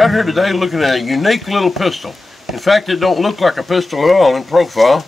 out here today looking at a unique little pistol. In fact, it don't look like a pistol at all in profile.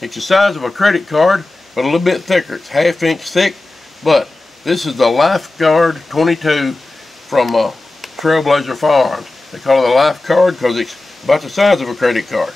It's the size of a credit card, but a little bit thicker. It's half inch thick, but this is the LifeCard 22 from uh, Trailblazer Firearms. They call it a life card because it's about the size of a credit card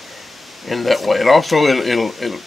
in that way. It also, it'll, it'll, it'll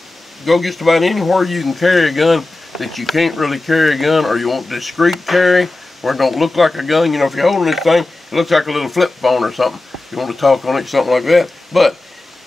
go just about anywhere you can carry a gun that you can't really carry a gun or you want discreet carry where it don't look like a gun. You know, if you're holding this thing, it looks like a little flip phone or something. You want to talk on it, something like that. But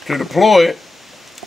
to deploy it,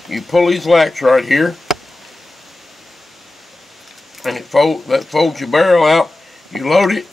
you pull these locks right here, and it fold, that folds your barrel out. You load it,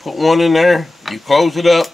put one in there, you close it up,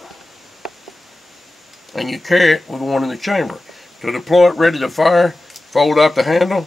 and you carry it with one in the chamber. To deploy it ready to fire, fold out the handle,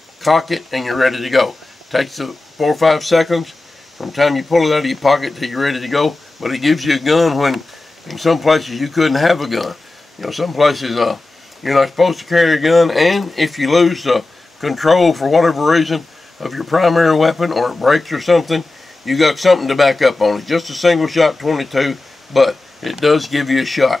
cock it, and you're ready to go. Takes four or five seconds from time you pull it out of your pocket till you're ready to go. But it gives you a gun when in some places you couldn't have a gun. You know, some places uh, you're not supposed to carry a gun, and if you lose the control for whatever reason of your primary weapon or it breaks or something, you got something to back up on it. Just a single shot 22, but it does give you a shot.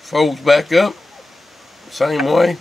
Folds back up, same way.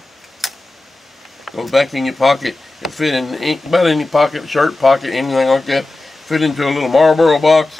Goes back in your pocket. It fit in about any pocket, shirt pocket, anything like that. Fit into a little Marlboro box.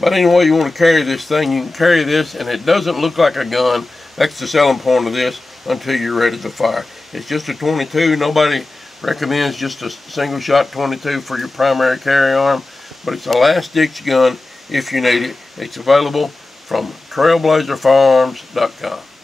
But anyway you want to carry this thing, you can carry this and it doesn't look like a gun. That's the selling point of this until you're ready to fire. It's just a 22. Nobody recommends just a single shot 22 for your primary carry arm, but it's a last ditch gun if you need it. It's available from trailblazerfirearms.com.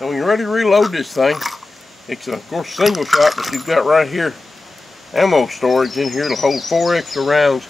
So when you're ready to reload this thing, it's of course single shot, but you've got right here ammo storage in here to hold four extra rounds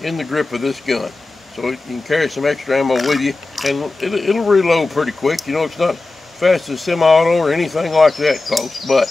in the grip of this gun. So you can carry some extra ammo with you and it'll, it'll reload pretty quick. You know, it's not fast as semi-auto or anything like that close, but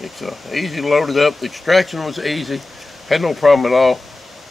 it's uh, easy to load it up. The extraction was easy. Had no problem at all.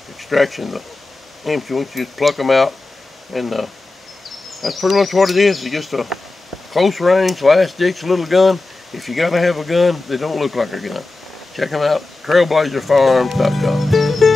Extraction, the empty ones, you just pluck them out and uh, that's pretty much what it is. It's just a close range, last ditch little gun. If you gotta have a gun, they don't look like a gun. Check them out, trailblazerfirearms.com.